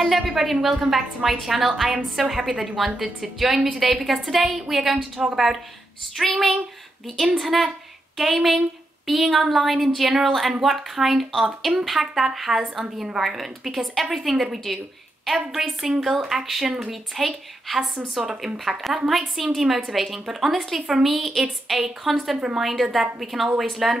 Hello everybody and welcome back to my channel. I am so happy that you wanted to join me today because today we are going to talk about streaming, the internet, gaming, being online in general and what kind of impact that has on the environment because everything that we do every single action we take has some sort of impact. That might seem demotivating, but honestly for me, it's a constant reminder that we can always learn,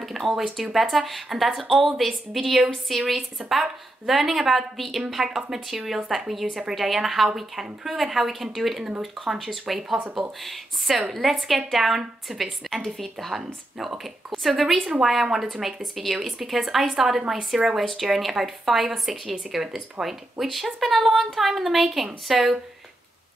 we can always do better, and that's all this video series is about, learning about the impact of materials that we use every day and how we can improve and how we can do it in the most conscious way possible. So let's get down to business and defeat the Huns. No, okay, cool. So the reason why I wanted to make this video is because I started my zero waste journey about five or six years ago at this point, which has been a long long time in the making. So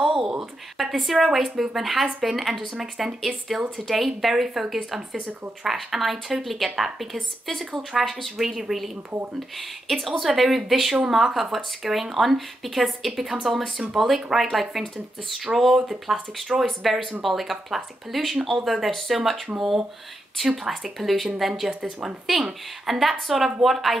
old. But the zero waste movement has been, and to some extent is still today, very focused on physical trash. And I totally get that because physical trash is really, really important. It's also a very visual marker of what's going on because it becomes almost symbolic, right? Like for instance, the straw, the plastic straw is very symbolic of plastic pollution, although there's so much more to plastic pollution than just this one thing. And that's sort of what I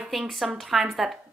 think sometimes that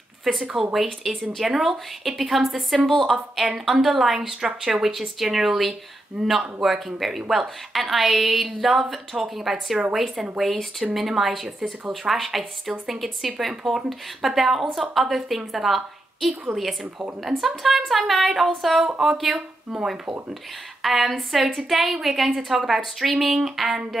physical waste is in general, it becomes the symbol of an underlying structure which is generally not working very well. And I love talking about zero waste and ways to minimize your physical trash. I still think it's super important, but there are also other things that are equally as important and sometimes I might also argue more important. Um, so today we're going to talk about streaming and uh,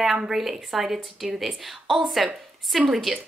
I'm really excited to do this. Also, simply just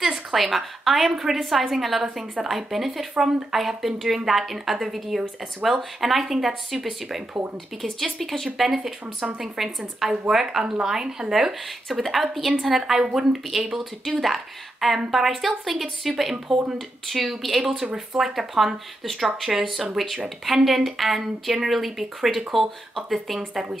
Disclaimer, I am criticizing a lot of things that I benefit from. I have been doing that in other videos as well. And I think that's super, super important because just because you benefit from something, for instance, I work online, hello. So without the internet, I wouldn't be able to do that. Um, but I still think it's super important to be able to reflect upon the structures on which you are dependent and generally be critical of the things that we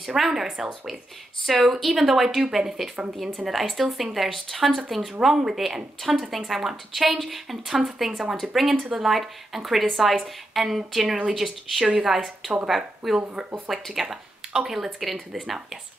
surround ourselves with. So even though I do benefit from the internet, I still think there's tons of things wrong with it and tons of things I want to change and tons of things I want to bring into the light and criticize and generally just show you guys, talk about, we'll reflect together. Okay, let's get into this now. Yes.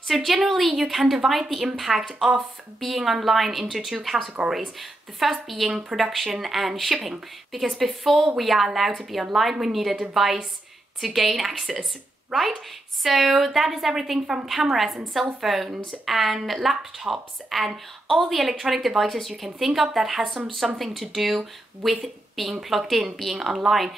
So generally you can divide the impact of being online into two categories. The first being production and shipping, because before we are allowed to be online, we need a device to gain access right? So that is everything from cameras and cell phones and laptops and all the electronic devices you can think of that has some something to do with being plugged in, being online.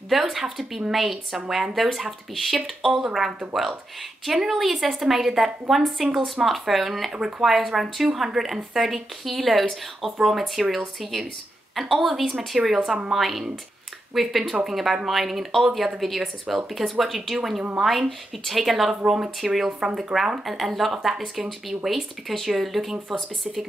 Those have to be made somewhere and those have to be shipped all around the world. Generally, it's estimated that one single smartphone requires around 230 kilos of raw materials to use. And all of these materials are mined. We've been talking about mining in all the other videos as well because what you do when you mine, you take a lot of raw material from the ground and a lot of that is going to be waste because you're looking for specific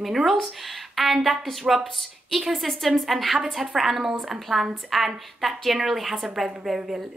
minerals and that disrupts ecosystems and habitat for animals and plants and that generally has a very, very, very,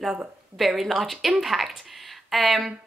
very large impact. Um,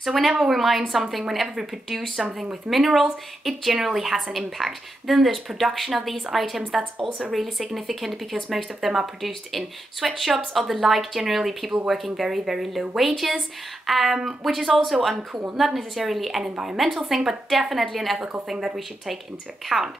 so whenever we mine something, whenever we produce something with minerals, it generally has an impact. Then there's production of these items, that's also really significant because most of them are produced in sweatshops or the like, generally people working very, very low wages, um, which is also uncool. Not necessarily an environmental thing, but definitely an ethical thing that we should take into account.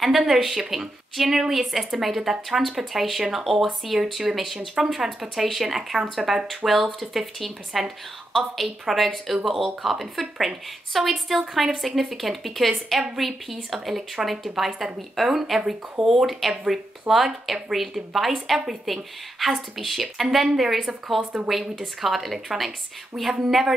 And then there's shipping. Generally, it's estimated that transportation or CO2 emissions from transportation accounts for about 12 to 15% of a product's overall carbon footprint. So it's still kind of significant because every piece of electronic device that we own, every cord, every plug, every device, everything has to be shipped. And then there is of course the way we discard electronics. We have never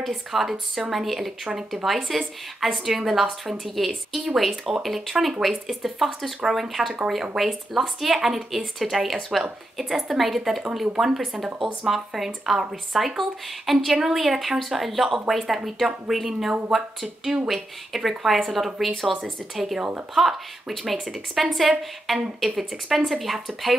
discarded so many electronic devices as during the last 20 years. E-waste or electronic waste is the fastest growing category of waste last year and it is today as well. It's estimated that only 1% of all smartphones are recycled and generally it accounts accounts for a lot of ways that we don't really know what to do with. It requires a lot of resources to take it all apart, which makes it expensive. And if it's expensive, you have to pay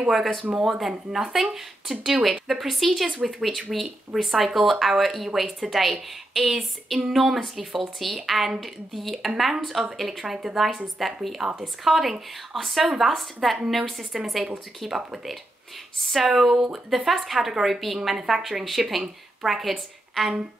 workers more than nothing to do it. The procedures with which we recycle our e-waste today is enormously faulty and the amount of electronic devices that we are discarding are so vast that no system is able to keep up with it. So the first category being manufacturing, shipping, brackets, and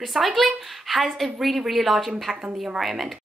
recycling has a really, really large impact on the environment.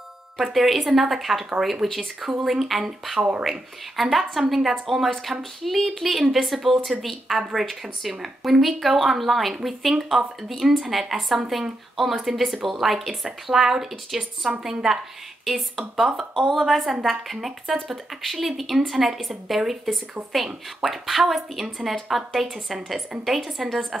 But there is another category which is cooling and powering. And that's something that's almost completely invisible to the average consumer. When we go online, we think of the internet as something almost invisible, like it's a cloud, it's just something that is above all of us and that connects us, but actually the internet is a very physical thing. What powers the internet are data centers, and data centers are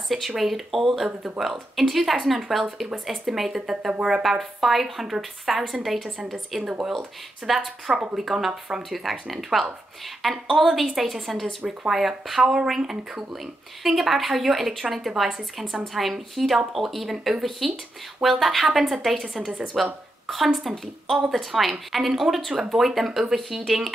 situated all over the world. In 2012, it was estimated that there were about 500,000 data centers in the world, so that's probably gone up from 2012. And all of these data centers require powering and cooling. Think about how your electronic devices can sometimes heat up or even overheat. Well, that happens at data centers as well constantly, all the time. And in order to avoid them overheating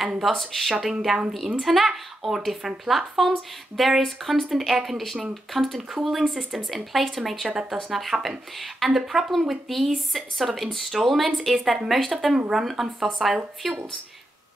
and thus shutting down the internet or different platforms, there is constant air conditioning, constant cooling systems in place to make sure that does not happen. And the problem with these sort of installments is that most of them run on fossil fuels.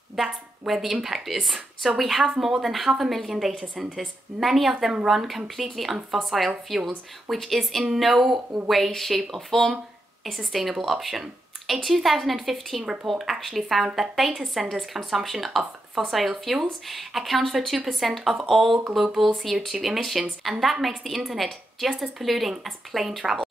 That's where the impact is. So we have more than half a million data centers. Many of them run completely on fossil fuels, which is in no way, shape or form a sustainable option. A 2015 report actually found that data centers' consumption of fossil fuels accounts for 2% of all global CO2 emissions, and that makes the internet just as polluting as plane travel.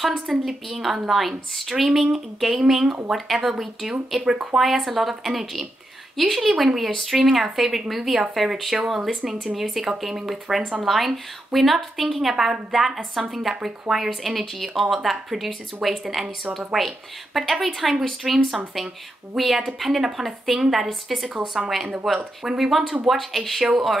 Constantly being online, streaming, gaming, whatever we do, it requires a lot of energy. Usually when we are streaming our favorite movie, our favorite show, or listening to music or gaming with friends online, we're not thinking about that as something that requires energy or that produces waste in any sort of way. But every time we stream something, we are dependent upon a thing that is physical somewhere in the world. When we want to watch a show or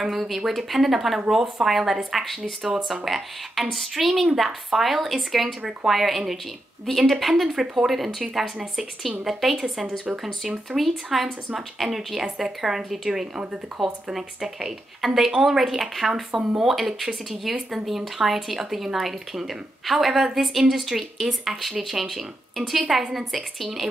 a movie, we're dependent upon a raw file that is actually stored somewhere. And streaming that file is going to require energy. The Independent reported in 2016 that data centers will consume three times as much energy as they're currently doing over the course of the next decade. And they already account for more electricity used than the entirety of the United Kingdom. However, this industry is actually changing. In 2016, a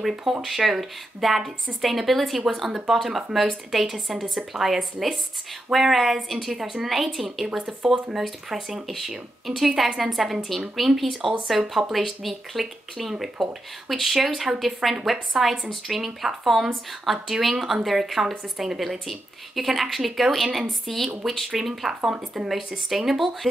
report showed that sustainability was on the bottom of most data center suppliers' lists, whereas in 2018 it was the fourth most pressing issue. In 2017, Greenpeace also published the Click Clean report, which shows how different websites and streaming platforms are doing on their account of sustainability. You can actually go in and see which streaming platform is the most sustainable. The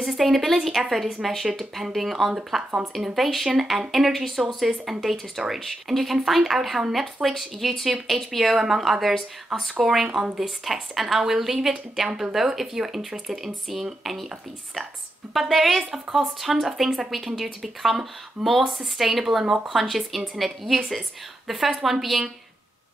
sustainability effort is measured depending on the platform's innovation and energy sources and data storage. And you can find out how Netflix, YouTube, HBO, among others, are scoring on this test. And I will leave it down below if you're interested in seeing any of these stats. But there is, of course, tons of things that we can do to become more sustainable and more conscious internet users. The first one being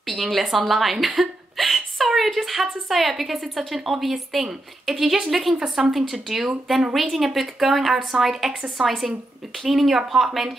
being less online. Sorry, I just had to say it because it's such an obvious thing. If you're just looking for something to do, then reading a book, going outside, exercising, cleaning your apartment,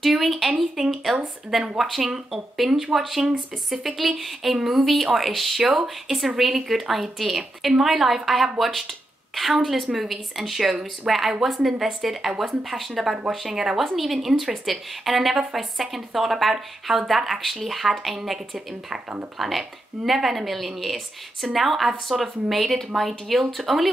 doing anything else than watching or binge watching specifically a movie or a show is a really good idea. In my life, I have watched countless movies and shows where I wasn't invested, I wasn't passionate about watching it, I wasn't even interested, and I never for a second thought about how that actually had a negative impact on the planet. Never in a million years. So now I've sort of made it my deal to only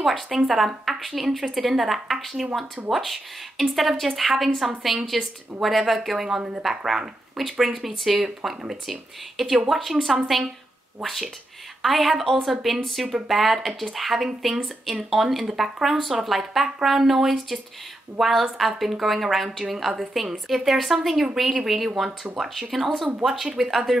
watch things that I'm actually interested in, that I actually want to watch, instead of just having something, just whatever going on in the background. Which brings me to point number two. If you're watching something, watch it. I have also been super bad at just having things in on in the background, sort of like background noise, just whilst I've been going around doing other things. If there's something you really, really want to watch, you can also watch it with other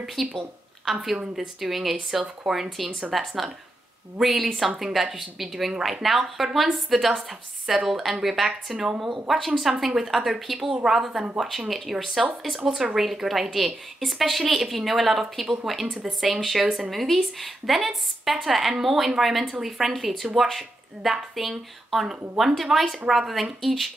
people. I'm feeling this doing a self-quarantine, so that's not really something that you should be doing right now. But once the dust has settled and we're back to normal, watching something with other people rather than watching it yourself is also a really good idea. Especially if you know a lot of people who are into the same shows and movies, then it's better and more environmentally friendly to watch that thing on one device rather than each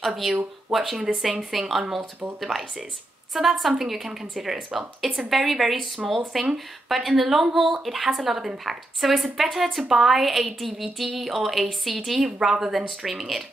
of you watching the same thing on multiple devices. So that's something you can consider as well. It's a very, very small thing, but in the long haul, it has a lot of impact. So is it better to buy a DVD or a CD rather than streaming it?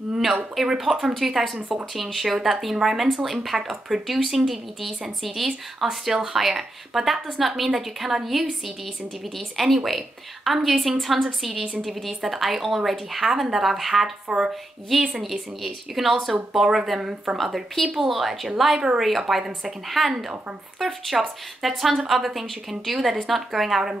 No, a report from 2014 showed that the environmental impact of producing DVDs and CDs are still higher. But that does not mean that you cannot use CDs and DVDs anyway. I'm using tons of CDs and DVDs that I already have and that I've had for years and years and years. You can also borrow them from other people or at your library or buy them secondhand or from thrift shops. There's tons of other things you can do that is not going out and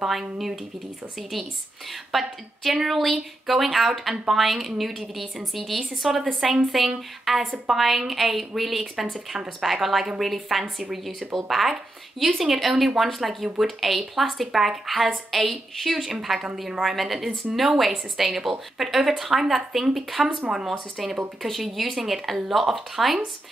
buying new DVDs or CDs. But generally, going out and buying new DVDs and CDs is sort of the same thing as buying a really expensive canvas bag or like a really fancy reusable bag. Using it only once like you would a plastic bag has a huge impact on the environment and is no way sustainable. But over time that thing becomes more and more sustainable because you're using it a lot of times.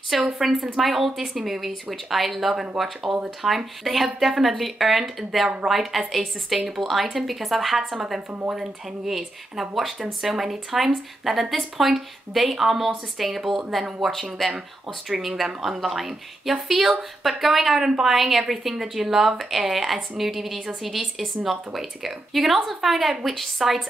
So for instance, my old Disney movies, which I love and watch all the time, they have definitely earned their right as a sustainable item because I've had some of them for more than 10 years and I've watched them so many times that at this point they are more sustainable than watching them or streaming them online. You feel, but going out and buying everything that you love uh, as new DVDs or CDs is not the way to go. You can also find out which sites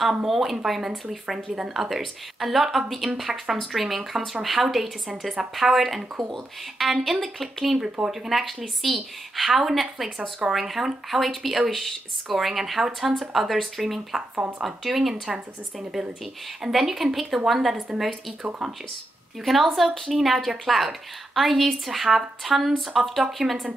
are more environmentally friendly than others. A lot of the impact from streaming comes from how data centers are powered and cooled. And in the Click Clean report, you can actually see how Netflix are scoring, how, how HBO is scoring, and how tons of other streaming platforms are doing in terms of sustainability. And then you can pick the one that is the most eco-conscious. You can also clean out your cloud. I used to have tons of documents and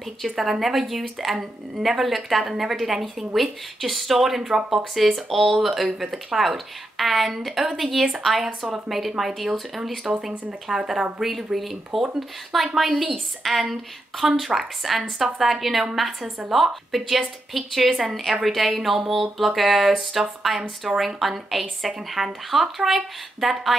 pictures that I never used and never looked at and never did anything with, just stored in Dropboxes all over the cloud. And over the years, I have sort of made it my deal to only store things in the cloud that are really, really important, like my lease and contracts and stuff that, you know, matters a lot. But just pictures and everyday normal blogger stuff I am storing on a second-hand hard drive that I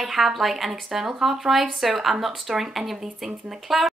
have like an external hard drive. So I'm not storing any of these things in the cloud.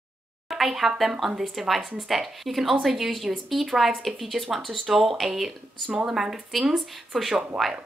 I have them on this device instead. You can also use USB drives if you just want to store a small amount of things for a short while.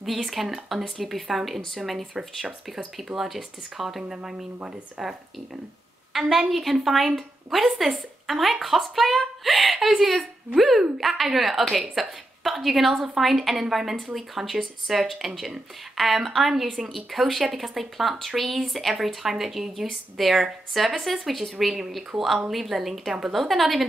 These can honestly be found in so many thrift shops because people are just discarding them. I mean, what is earth even? And then you can find, what is this? Am I a cosplayer? Have you seen this? Woo! I, I don't know. Okay, so but you can also find an environmentally conscious search engine. Um, I'm using Ecosia because they plant trees every time that you use their services, which is really, really cool. I'll leave the link down below. They're not even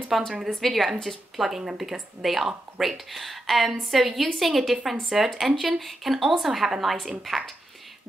sponsoring this video, I'm just plugging them because they are great. Um, so using a different search engine can also have a nice impact.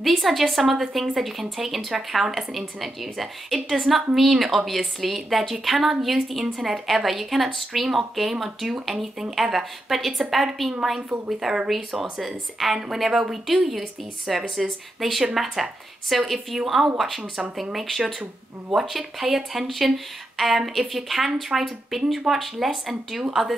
These are just some of the things that you can take into account as an internet user. It does not mean, obviously, that you cannot use the internet ever. You cannot stream or game or do anything ever. But it's about being mindful with our resources. And whenever we do use these services, they should matter. So if you are watching something, make sure to watch it, pay attention. Um, if you can, try to binge watch less and do other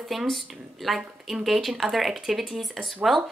things, like engage in other activities as well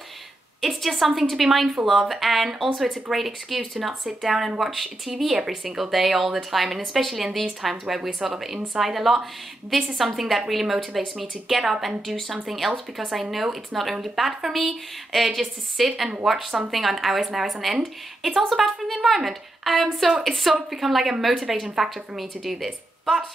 it's just something to be mindful of and also it's a great excuse to not sit down and watch TV every single day all the time and especially in these times where we're sort of inside a lot. This is something that really motivates me to get up and do something else because I know it's not only bad for me uh, just to sit and watch something on hours and hours on end, it's also bad for the environment. Um, so it's sort of become like a motivating factor for me to do this. But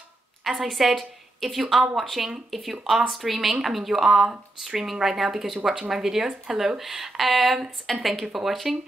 as I said, if you are watching, if you are streaming, I mean you are streaming right now because you're watching my videos, hello, um, and thank you for watching.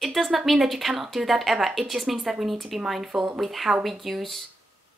It does not mean that you cannot do that ever, it just means that we need to be mindful with how we use,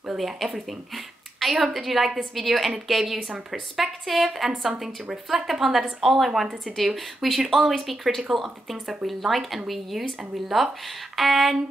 well yeah, everything. I hope that you liked this video and it gave you some perspective and something to reflect upon. That is all I wanted to do. We should always be critical of the things that we like and we use and we love and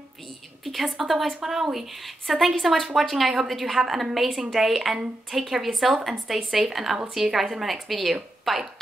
because otherwise what are we? So thank you so much for watching. I hope that you have an amazing day and take care of yourself and stay safe and I will see you guys in my next video. Bye!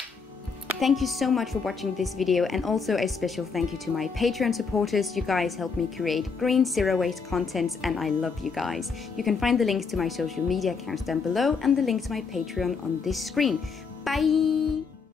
Thank you so much for watching this video and also a special thank you to my Patreon supporters. You guys help me create green zero waste content and I love you guys. You can find the links to my social media accounts down below and the link to my Patreon on this screen. Bye!